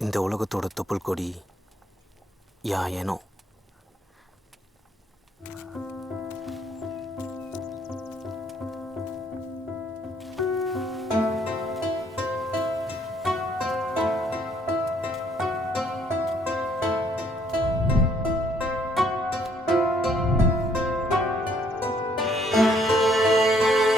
இந்த உலகத்தோட தொப்புள் கொடி யா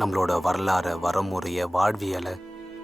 நம்மளோட வரலாறை வரமுறையை வாழ்வியலை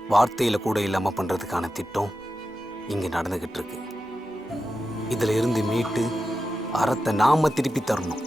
வார்த்தையில் கூட இல்லாமல் பண்ணுறதுக்கான திட்டம் இங்கே நடந்துக்கிட்டு இருக்கு இதில் இருந்து மீட்டு அறத்தை நாம் திருப்பி தரணும்.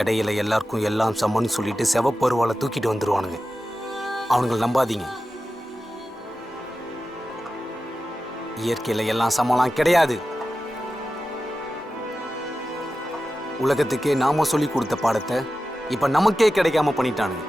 இடையில எல்லாருக்கும் எல்லாம் சமன்னு சொல்லிட்டு செவப்பருவாலை தூக்கிட்டு வந்துருவானுங்க. அவனுங்களை நம்பாதீங்க. இயற்கையில் எல்லாம் சமலாம் கிடையாது. உலகத்துக்கே நாம சொல்லி கொடுத்த பாடத்தை இப்ப நமக்கே கிடைக்காம பண்ணிட்டானுங்க.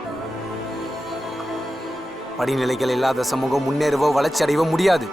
படிநிலைகள் இல்லாத சமூகம் முன்னேறவோ வளர்ச்சி அடையவோ முடியாது.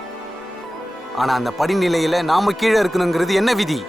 ஆனா அந்த படிநிலையில நாம கீழே இருக்கணுங்கிறது என்ன விதி?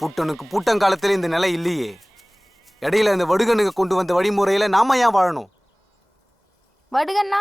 புட்டனுக்கு பூட்டங்காலத்துல இந்த நிலை இல்லையே. இடையில இந்த வடுகனுக்கு கொண்டு வந்த வழிமுறையில நாம ஏன் வாழணும்? வடுகண்ணா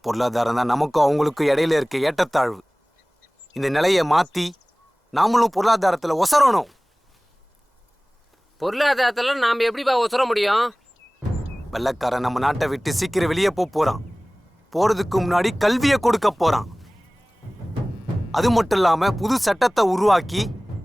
பொருளாதாரம் தான் நமக்கும் அவங்களுக்கும் இடையில இருக்க ஏற்றத்தாழ்வு. இந்த நிலையை மாத்தி நாமளும் பொருளாதாரத்துல ஒசரணும். பொருளாதாரத்தில் நாம் எப்படிப்பா ஒசர முடியும்? வெள்ளக்காரன் நம்ம நாட்டை விட்டு சீக்கிரம் வெளியே போக போறான். போறதுக்கு முன்னாடி கல்வியை கொடுக்க போறான். அது மட்டும் இல்லாம புது சட்டத்தை உருவாக்கி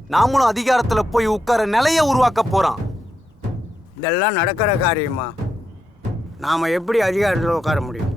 நாமளும் அதிகாரத்துல போய் உட்கார நிலைய உருவாக்க போறான். இதெல்லாம் நடக்கிற காரியமா? நாம் எப்படி அதிகாரத்தில் உட்கார முடியும்?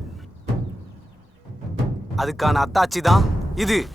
அதுக்கான அத்தாட்சி தான் இது.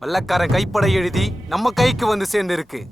வெள்ளக்காரன் கைப்படை எழுதி நம்ம கைக்கு வந்து சேர்ந்து இருக்கு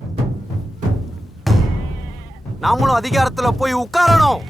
நாமளும் அதிகாரத்துல போய் உட்காரணும்.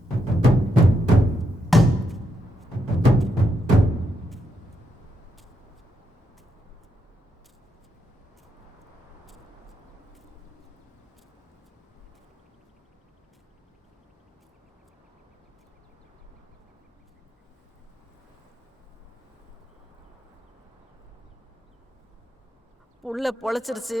புள்ள பொழைச்சிருச்சு.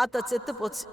ஆத்த செத்து போச்சு.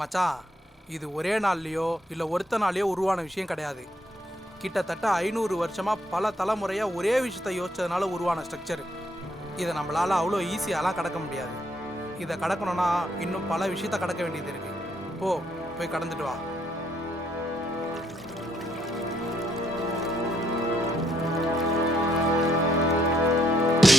மச்சான் இது ஒரே நாள்லேயோ இல்லை ஒருத்த நாள்லேயோ உருவான விஷயம் கிடையாது. கிட்டத்தட்ட ஐநூறு வருஷமாக பல தலைமுறையாக ஒரே விஷயத்தை யோசிச்சதுனால உருவான ஸ்ட்ரக்சர். இதை நம்மளால் அவ்வளோ ஈஸியாலாம் கடக்க முடியாது. இதை கடக்கணும்னா இன்னும் பல விஷயத்த கடக்க வேண்டியது இருக்குது போ போய் கடந்துட்டு வா.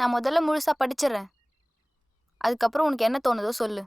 நான் முதல்ல முழுசா படிச்சிடுறேன் அதுக்கப்புறம் உனக்கு என்ன தோணுதோ சொல்லு.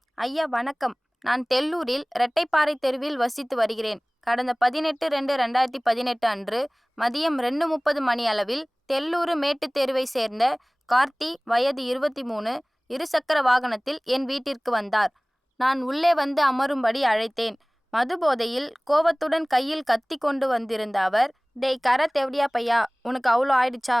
ஐயா வணக்கம். நான் தெல்லூரில் ரெட்டைப்பாறை தெருவில் வசித்து வருகிறேன். கடந்த பதினெட்டு ரெண்டு ரெண்டாயிரத்தி பதினெட்டு அன்று மதியம் ரெண்டு முப்பது மணி அளவில் தெல்லூரு மேட்டுத் தெருவை சேர்ந்த கார்த்தி வயது இருபத்தி மூணு இருசக்கர வாகனத்தில் என் வீட்டிற்கு வந்தார். நான் உள்ளே வந்து அமரும்படி அழைத்தேன். மதுபோதையில் கோவத்துடன் கையில் கத்தி கொண்டு வந்திருந்த அவர் டேய் கர தெவடியா பையா? உனக்கு அவ்வளோ ஆயிடுச்சா?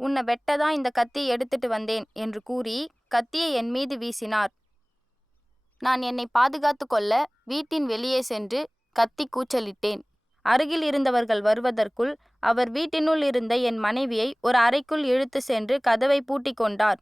உன்னை வெட்டதான் இந்த கத்தியை எடுத்துட்டு வந்தேன் என்று கூறி கத்தியை என் மீது வீசினார். நான் என்னை பாதுகாத்து கொள்ள வீட்டின் வெளியே சென்று கத்தி கூச்சலிட்டேன். அருகில் இருந்தவர்கள் வருவதற்குள் அவர் வீட்டினுள் இருந்த என் மனைவியை ஒரு அறைக்குள் இழுத்து சென்று கதவை பூட்டிக் கொண்டார்.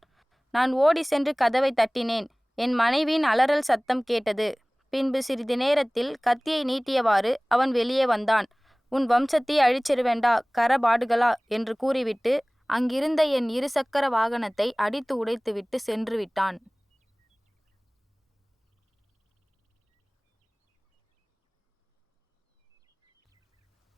நான் ஓடி சென்று கதவை தட்டினேன். என் மனைவியின் அலறல் சத்தம் கேட்டது. பின்பு சிறிது நேரத்தில் கத்தியை நீட்டியவாறு அவன் வெளியே வந்தான். உன் வம்சத்தை அழிச்சிருவேண்டா கரபாடுகளா? என்று கூறிவிட்டு அங்கிருந்த என் இருசக்கர வாகனத்தை அடித்து உடைத்துவிட்டு சென்று விட்டான்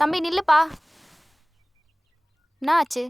தம்பி நில்லுப்பா. என்ன ஆச்சு?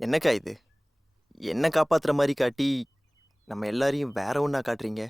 என்னக்கா இது? என்ன காப்பாத்துற மாதிரி காட்டி நம்ம எல்லாரையும் வேற ஒன்றா காட்டுறீங்க?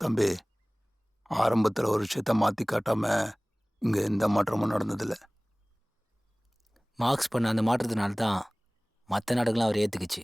தம்பி ஆரம்பத்தில் ஒரு விஷயத்த மாற்றி காட்டாம இங்கே எந்த மாற்றமும் நடந்ததில்ல. மார்க்ஸ் பண்ண அந்த மாற்றத்தினால தான் மற்ற நாடுகள்லாம் அவர் ஏற்றுக்குச்சு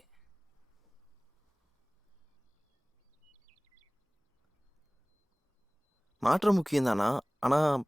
மாற்றம் முக்கியம் தானா ஆனால்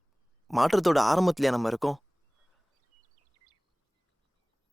மாற்றத்தோட ஆரம்பத்துலையா நம்ம இருக்கோம்.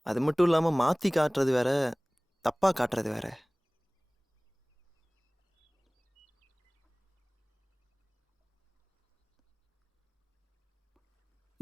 அது மட்டும் இல்லாமல் மாற்றி காட்டுறது வேற தப்பாக காட்டுறது வேற.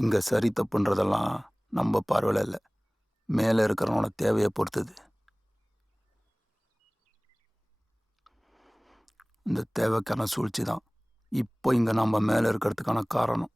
இங்கே சரி தப்புன்றதெல்லாம் நம்ம பார்வையில் இல்லை. மேலே இருக்கிறவனோட தேவையை பொறுத்தது. இந்த தேவைக்கான சூழ்ச்சி தான். இப்போ இங்கே நம்ம மேலே இருக்கிறதுக்கான காரணம்.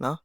நான்?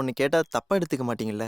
ஒன்று கேட்டால் தப்பாக எடுத்துக்க மாட்டீங்கல்ல?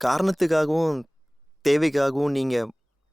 காரணத்துக்காகவும் தேவைக்காகவும் நீங்கள்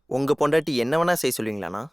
உங்கள் பொண்டாட்டி என்ன வேணால் செய்ய சொல்லுவீங்களாண்ணா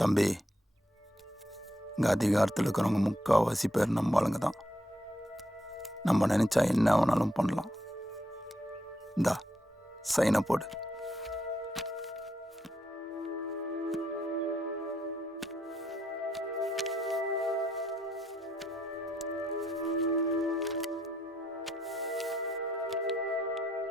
தம்பி இங்கே அதிகாரத்தில் இருக்கிறவங்க முக்கால்வாசி பேர் நம்ம ஆளுங்க தான். நம்ம நினச்சா என்ன வேணாலும் பண்ணலாம். இந்தா சைனை போடு.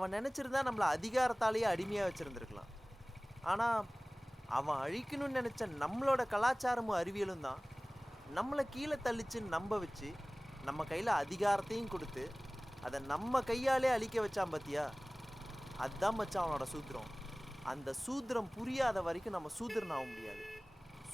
அவன் நினச்சிருந்தா நம்மளை அதிகாரத்தாலேயே அடிமையாக வச்சுருந்துருக்கலாம். ஆனால் அவன் அழிக்கணும்னு நினச்ச நம்மளோட கலாச்சாரமும் அறிவியலும் தான். நம்மளை கீழே தள்ளிச்சு நம்ப வச்சு நம்ம கையில் அதிகாரத்தையும் கொடுத்து அதை நம்ம கையாலே அழிக்க வச்சான் பார்த்தியா அதுதான் மச்சான் அவனோட சூத்திரம். அந்த சூத்திரம் புரியாத வரைக்கும் நம்ம சூத்திரன் ஆக முடியாது.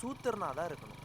சூத்திரனாக தான் இருக்கணும்.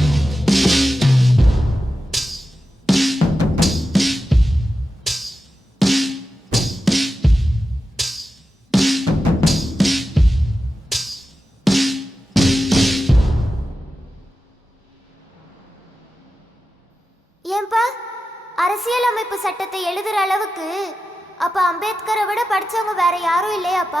ஆஸ்கரை விட படிச்சவங்க வேற யாரும் இல்லையாப்பா?